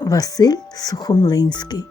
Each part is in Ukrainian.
Василь Сухомлинський.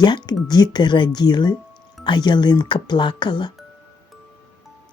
Як діти раділи, а ялинка плакала.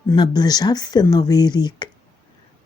Наближався новий рік.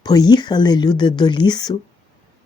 Поїхали люди до лісу,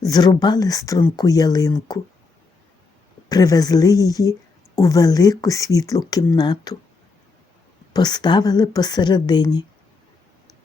зрубали струнку ялинку, привезли її у велику світлу кімнату, поставили посередині,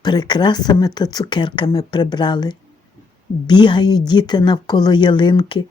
прикрасами та цукерками прибрали. Бігають діти навколо ялинки,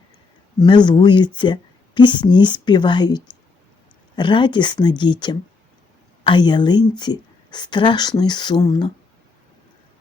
милуються, пісні співають. Радісно дітям, а ялинці страшно й сумно,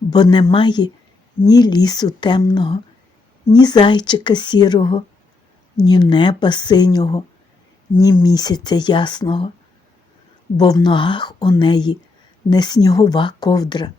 бо немає ні лісу темного, ні зайчика сірого, ні неба синього, ні місяця ясного, бо в ногах у неї не снігова ковдра,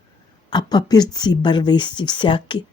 а папірці барвисті всякі.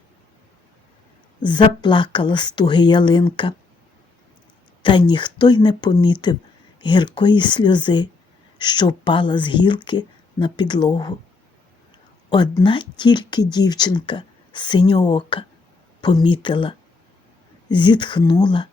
Заплакала стуги ялинка, та ніхто й не помітив гіркої сльози, що впала з гілки на підлогу. Одна тільки дівчинка синьоока помітила, зітхнула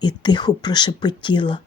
і тихо прошепотіла.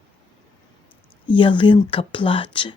Ялинка плаче.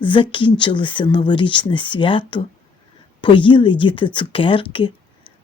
Закінчилося новорічне свято, поїли діти цукерки,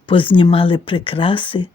познімали прикраси,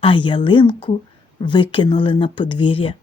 а ялинку викинули на подвір'я.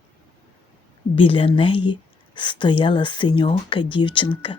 Біля неї стояла синьоока дівчинка.